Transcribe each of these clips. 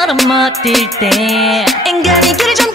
바람 맞을 때. 인간이 길을 좀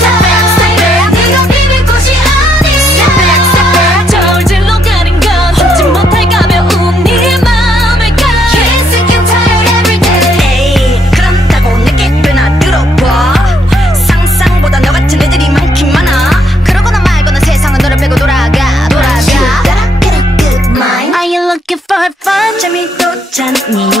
send me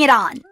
bring it on.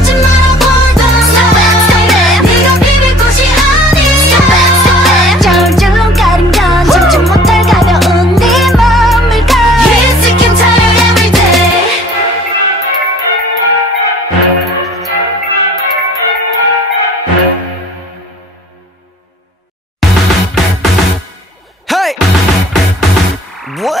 What?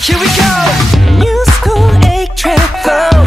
Here we go! New school 8-track flow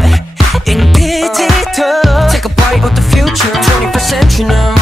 In digital Take a bite of the future. 21st century now.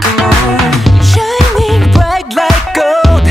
Come on. Shining bright like gold.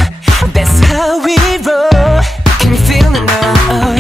That's how we roll. Can you feel it now?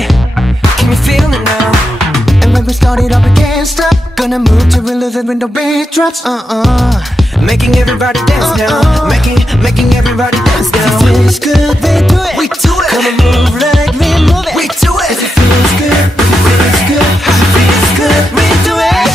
Can you feel it now? And when we start it up we can't stop Gonna move to rhythm when the beat drops Uh-uh making everybody dance now. Making, making everybody dance now. If it feels good, they do it. We do it. Come and move like me, move it. We do it. If it feels good, feels good, feels good, we do it.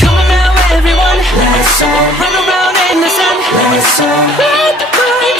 Come on now, everyone. Let's all run around in the sun. Let's all let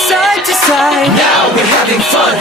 side to side. Now we're having fun.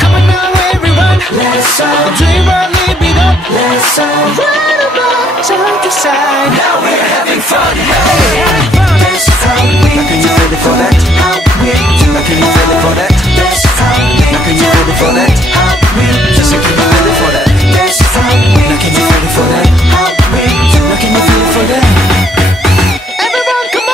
Come on now, everyone. Let's all dream on, live it. Let's all run around side to side. Now we're having fun.